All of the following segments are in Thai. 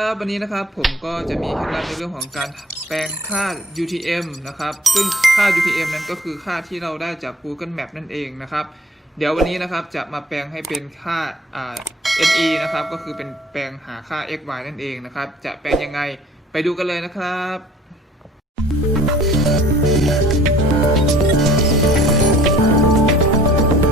ครับวันนี้นะครับผมก็จะมีเคล็ดลับในเรื่องของการแปลงค่า UTM นะครับซึ่งค่า UTM นั้นก็คือค่าที่เราได้จาก Google Map นั่นเองนะครับ เดี๋ยววันนี้นะครับจะมาแปลงให้เป็นค่าอ่า NE นะครับก็คือเป็นแปลงหาค่า x y นั่นเองนะครับ จะแปลงยังไงไปดูกันเลยนะครับ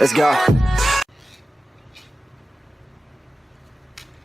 Let's go.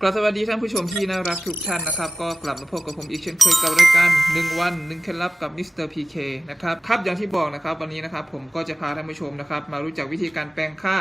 กลับสวัสดีท่านผู้ชมที่น่ารักทุกท่านนะครับ ก็กลับมาพบกับผมอีกเช่นเคยกับรายการ1วัน1เคล็ดลับกับมิสเตอร์พีเคนะครับครับอย่างที่บอกนะครับวันนี้นะครับผมก็จะพาท่านผู้ชมนะครับมารู้จักวิธีการแปลงค่า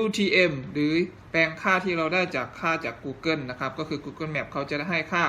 UTM หรือแปลงค่าที่เราได้จากค่าจาก Google นะครับก็คือ Google Map เขาจะให้ค่า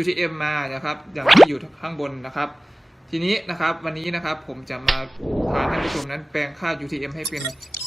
UTM มานะครับอย่างที่อยู่ข้างบนนะครับ ทีนี้นะครับวันนี้นะครับผมจะมาพาท่านผู้ชมนั้นแปลงค่า UTM ให้เป็น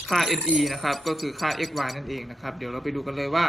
ค่า NE นะครับก็คือค่า xy นั่นเองนะครับเดี๋ยวเราไปดูกันเลยว่า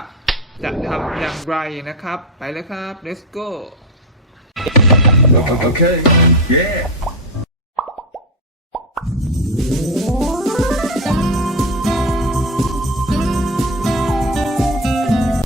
จะทำอย่างไรนะครับ ไปเลยครับ let's go Okay. Yeah.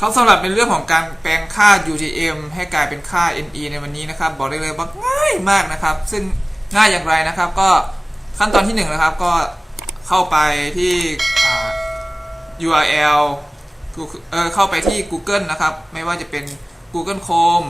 ครับสำหรับในเรื่องของการแปลงค่า UTM ให้กลายเป็นค่า NE ในวันนี้นะครับ บอกได้เลยว่าง่ายมากนะครับ ซึ่งง่ายอย่างไรนะครับ ก็ขั้นตอนที่1นงนะครับก็เข้าไปที่อ่า URL เออเข้าไปที่ Google นะครับ ไม่ว่าจะเป็น Google Chrome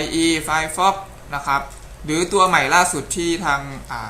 IE Firefox นะครับ หรือตัวใหม่ล่าสุดที่ทาง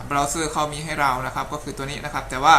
เบราว์เซอร์เขามีให้เรานะครับ ก็คือตัวนี้นะครับ แต่ว่า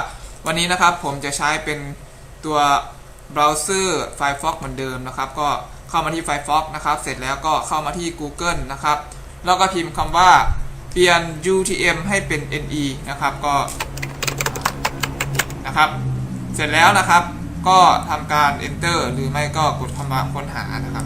วันนี้นะครับผมจะใช้เป็นตัวเบราว์เซอร์ Firefox เหมือนเดิมนะครับ ก็เข้ามาที่ Firefox นะครับ เสร็จแล้วก็เข้ามาที่ Google นะครับ แล้วก็พิมพ์คำว่าเปลี่ยน UTM ให้เป็น NE นะครับ ก็นะครับ เสร็จแล้วนะครับ ก็ทำการ enter หรือไม่ก็กดคำว่าค้นหานะครับ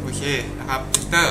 โอเคนะครับ enter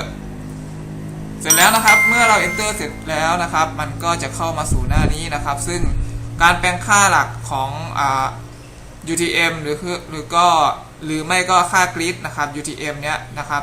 เสร็จแล้วนะครับเมื่อเรา enter เสร็จแล้วนะครับ มันก็จะเข้ามาสู่หน้านี้นะครับ ซึ่งการแปลงค่าหลักของอ่า UTM หรือคือหรือก็หรือไม่ก็ค่ากริดนะครับ UTM เนี้ยนะครับ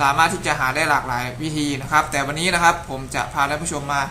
สามารถที่จะหาได้หลากหลายวิธีนะครับ แต่วันนี้นะครับผมจะพาท่านผู้ชมมา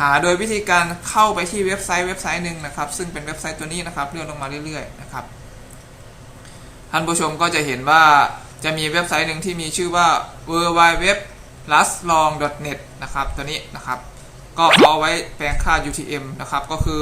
หาโดยวิธีการเข้าไปที่เว็บไซต์เว็บไซต์หนึ่งนะครับ ซึ่งเป็นเว็บไซต์ตัวนี้นะครับเลื่อนลงมาเรื่อยๆนะครับท่านผู้ชมก็จะเห็นว่าจะมีเว็บไซต์หนึ่งที่มีชื่อว่า w w w l a s l o n g n e t นะครับตัวนี้นะครับ ก็เอาไว้แปลงค่า UTM นะครับ ก็คือ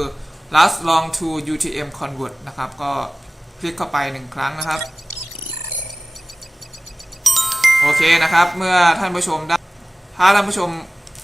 last long to UTM convert นะครับ ก็คลิกเข้าไปหนึ่งครั้งนะครับ โอเคนะครับ เมื่อท่านผู้ชมได้ถ้าท่านผู้ชม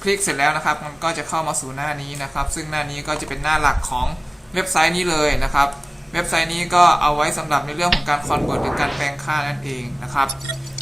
ลิกเสร็จแล้วนะครับ มันก็จะเข้ามาสู่หน้านี้นะครับ ซึ่งหน้านี้ก็จะเป็นหน้าหลักของเว็บไซต์นี้เลยนะครับ เว็บไซต์นี้ก็เอาไว้สำหรับในเรื่องของการคอนเวิร์ตหรือการแปลงค่านั่นเองนะครับ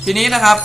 ทีนี้นะครับ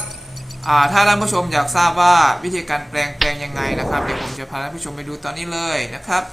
ถ้าท่านผู้ชมอยากทราบว่าวิธีการแปลงแปลงยังไงนะครับเดี๋ยวผมจะพาท่านผู้ชมไปดูตอนนี้เลยนะครับ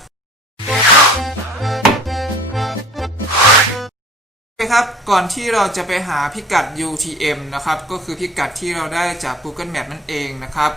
โอเคครับก่อนที่เราจะไปหาพิกัด UTM นะครับ ก็คือพิกัดที่เราได้จาก Google Map นั่นเองนะครับ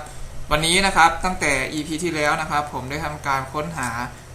วันนี้นะครับตั้งแต่ EP ที่แล้วนะครับ ผมได้ทำการค้นหา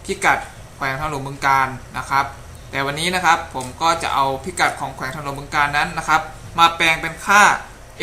พิกัดแขวงทางหลวงบึงการนะครับ แต่วันนี้นะครับผมก็จะเอาพิกัดของแขวงทางหลวงบึงการนั้นนะครับ มาแปลงเป็นค่า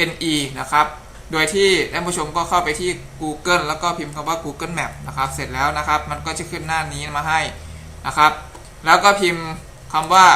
NE นะครับโดยที่ท่านผู้ชมก็เข้าไปที่ Google แล้วก็พิมพ์คำว่า Google Map นะครับ เสร็จแล้วนะครับ มันก็จะขึ้นหน้านี้มาให้นะครับ แล้วก็พิมพ์คำว่า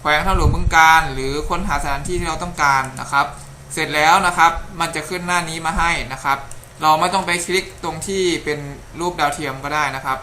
แขวงทางหลวงบึงการ หรือค้นหาสถานที่ที่เราต้องการนะครับ เสร็จแล้วนะครับ มันจะขึ้นหน้านี้มาให้นะครับ เราไม่ต้องไปคลิกตรงที่เป็นรูปดาวเทียมก็ได้นะครับ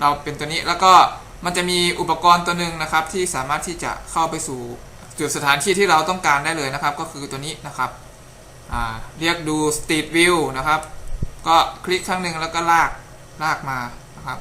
เราเป็นตัวนี้แล้วก็มันจะมีอุปกรณ์ตัวหนึ่งนะครับ ที่สามารถที่จะเข้าไปสู่จุดสถานที่ที่เราต้องการได้เลยนะครับ ก็คือตัวนี้นะครับเรียกดู Street View นะครับ ก็คลิกครั้งหนึ่งแล้วก็ลากลากมานะครับ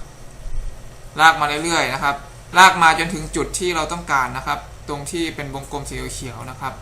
ลากมาเรื่อยๆนะครับ ลากมาจนถึงจุดที่เราต้องการนะครับ ตรงที่เป็นวงกลมสีเขียวนะครับ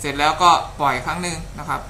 เสร็จแล้วก็ปล่อยครั้งหนึ่งนะครับ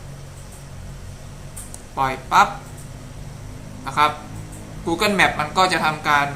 ปล่อยปั๊บนะครับ Google Map มันก็จะทำการ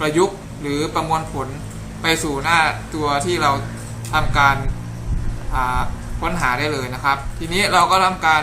ประยุกต์หรือประมวลผลไปสู่หน้าตัวที่เราทำการาค้นหาได้เลยนะครับ ทีนี้เราก็ทำการ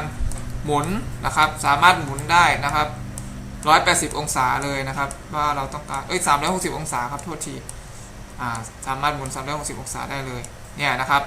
หมุนนะครับ สามารถหมุนได้นะครับ 180 องศาเลยนะครับ ว่าเราต้องการเอ้ย360 องศาครับโทษทีาสามารถหมุน 360 องศาได้เลยเนี่ยนะครับ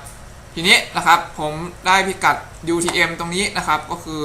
ทีนี้นะครับผมได้พิกัด UTM ตรงนี้นะครับก็คือ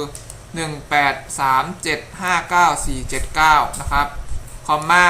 183759479 นะครับ คอมมา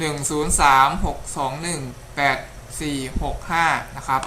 103621845นะครับ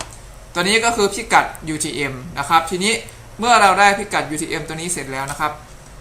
ตัวนี้ก็คือพิกัด UTM นะครับ ทีนี้เมื่อเราได้พิกัด UTM ตัวนี้เสร็จแล้วนะครับ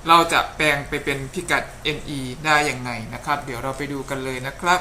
เราจะแปลงไปเป็นพิกัด NE ได้อย่างไงนะครับ เดี๋ยวเราไปดูกันเลยนะครับ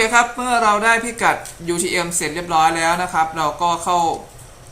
เคครับ เมื่อเราได้พิกัด UTM เสร็จเรียบร้อยแล้วนะครับ เราก็เข้า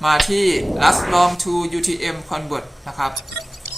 มาที่ last long to UTM convert นะครับ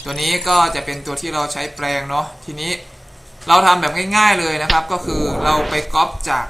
ตัวนี้ก็จะเป็นตัวที่เราใช้แปลงเนาะ ทีนี้เราทำแบบง่ายๆเลยนะครับ ก็คือเราไปก๊อปจาก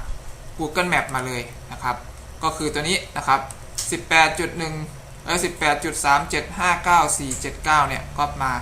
Google Map มาเลยนะครับ ก็คือตัวนี้นะครับ 18.1เออ18.3759.479เนี่ยก๊อปมา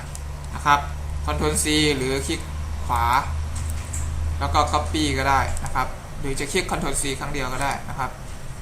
นะครับ Ctrl C หรือคลิกขวา แล้วก็ Copy ก็ได้นะครับ รือจะคลิก Ctrl C ครั้งเดียวก็ได้นะครับ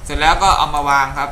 เสร็จแล้วก็เอามาวางครับ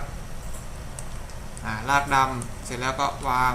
าลากดำเสร็จแล้วก็วาง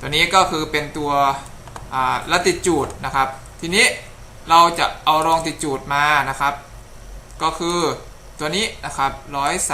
ตัวนี้ก็คือเป็นตัวลัติจูดนะครับ ทีนี้เราจะเอารองติจูดมานะครับ ก็คือตัวนี้นะครับ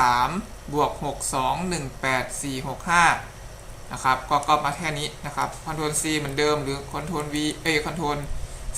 103บวก62 18 465นะครับก็ก็มาแค่นี้นะครับ Ctrl C เหมือนเดิมหรือ Ctrl V เอ้ย Ctrl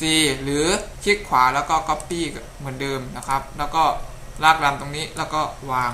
C หรือคลิกขวาแล้วก็ Copy เหมือนเดิมนะครับ แล้วก็ลากลำตรงนี้แล้วก็วาง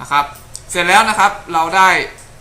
นะครับ เสร็จแล้วนะครับเราได้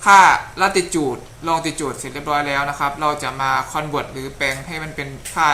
ค่า latitude longitude เสร็จเรียบร้อยแล้วนะครับ เราจะมา convert หรือแปลงให้มันเป็นค่า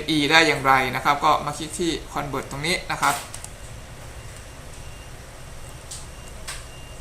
NE ได้อย่างไรนะครับ ก็มาคลิกที่ convert ตรงนี้นะครับ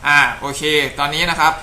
อ่าโอเค ตอนนี้นะครับ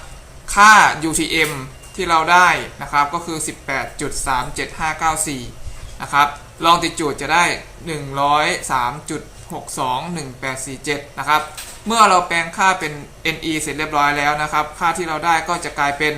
ค่า UTM ที่เราได้นะครับก็คือ 18.37594 นะครับ longitude จะได้ 103.621847 นะครับ เมื่อเราแปลงค่าเป็น NE เสร็จเรียบร้อยแล้วนะครับ ค่าที่เราได้ก็จะกลายเป็น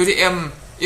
UTM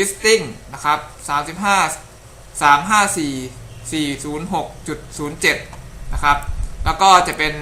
easting นะครับ 35 354 406.07 นะครับ แล้วก็จะเป็น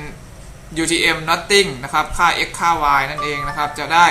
UTM nothing นะครับ ค่า x ค่า y นั่นเองนะครับ จะได้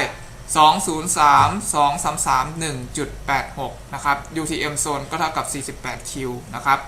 203 233 1.86 นะครับ UTM zone ก็เท่ากับ 48 Q นะครับ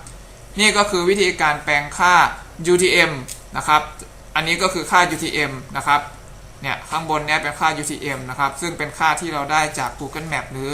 นี่ก็คือวิธีการแปลงค่า UTM นะครับ อันนี้ก็คือค่า UTM นะครับ เนี่ยข้างบนเนี้ยเป็นค่า UTM นะครับ ซึ่งเป็นค่าที่เราได้จาก Google Map หรือ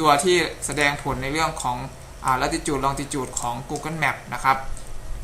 ตัวที่แสดงผลในเรื่องของอ่า latitude longitude ของ Google Map นะครับ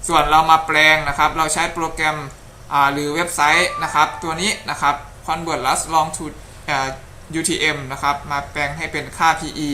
ส่วนเรามาแปลงนะครับ เราใช้โปรแกรมอ่าหรือเว็บไซต์นะครับ ตัวนี้นะครับ convert last long to เอ่อ UTM นะครับ มาแปลงให้เป็นค่า PE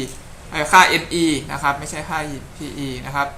ค่า NE นะครับ ไม่ใช่ค่า PE นะครับ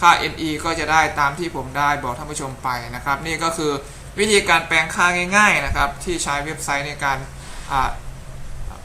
ค่า NE ก็จะได้ตามที่ผมได้บอกท่านผู้ชมไปนะครับ นี่ก็คือวิธีการแปลงค่าง่าย ๆนะครับ ที่ใช้เว็บไซต์ในการ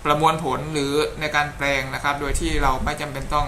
ประมวลผลหรือในการแปลงนะครับ โดยที่เราไม่จำเป็นต้อง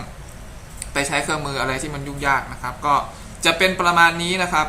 ไปใช้เครื่องมืออะไรที่มันยุ่งยากนะครับ ก็จะเป็นประมาณนี้นะครับ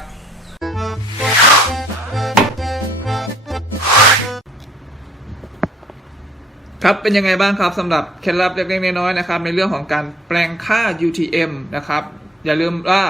ครับเป็นยังไงบ้างครับสำหรับเคล็ดลับเล็กๆน้อยๆนะครับ ในเรื่องของการแปลงค่า UTM นะครับ อย่าลืมว่า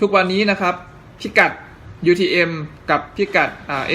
ทุกวันนี้นะครับ พิกัด UTM กับพิกัด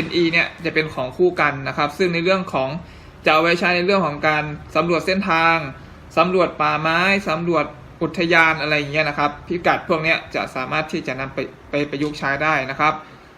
NE เนี่ยจะเป็นของคู่กันนะครับ ซึ่งในเรื่องของจะเอาไว้ใช้ในเรื่องของการสำรวจเส้นทางสำรวจป่าไม้สำรวจอุทยานอะไรอย่างเงี้ยนะครับ พิกัดพวกเนี้ยจะสามารถที่จะนำไปไปประยุกต์ใช้ได้นะครับ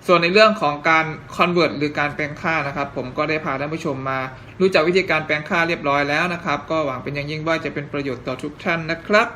ส่วนในเรื่องของการ convert หรือการแปลงค่านะครับ ผมก็ได้พาท่านผู้ชมมา รู้จักวิธีการแปลงค่าเรียบร้อยแล้วนะครับ ก็หวังเป็นอย่างยิ่งว่าจะเป็นประโยชน์ต่อทุกท่านนะครับ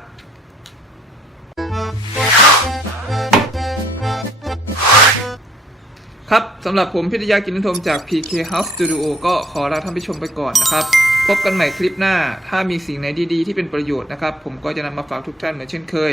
ครับสำหรับผมพิทยากินนทมจาก PK House Studio ก็ขอลาท่านผู้ชมไปก่อนนะครับ พบกันใหม่คลิปหน้า ถ้ามีสิ่งไหนดีๆ ที่เป็นประโยชน์นะครับ ผมก็จะนำมาฝากทุกท่านเหมือนเช่นเคย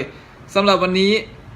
สำหรับวันนี้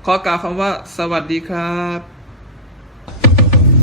ขอกล่าวคำว่า สวัสดีครับ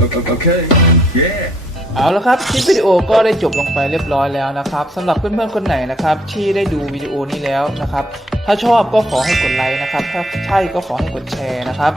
okay. Yeah. เอาละครับคลิปวิดีโอก็ได้จบลงไปเรียบร้อยแล้วนะครับสำหรับเพื่อนๆคนไหนนะครับที่ได้ดูวิดีโอนี้แล้วนะครับ ถ้าชอบก็ขอให้กดไลค์นะครับ ถ้าใช่ก็ขอให้กดแชร์นะครับ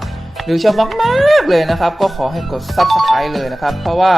หรือชอบมากๆเลยนะครับ ก็ขอให้กด Subscribe เลยนะครับ เพราะว่า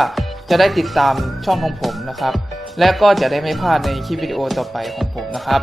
จะได้ติดตามช่องของผมนะครับ และก็จะได้ไม่พลาดในคลิปวิดีโอต่อไปของผมนะครับ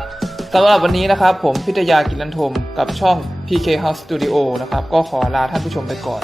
สำหรับวันนี้นะครับ ผมพิทยากิรันทมกับช่อง PK House Studio นะครับ ก็ขอลาท่านผู้ชมไปก่อน